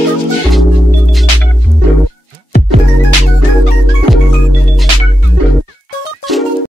you.